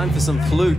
Time for some flute.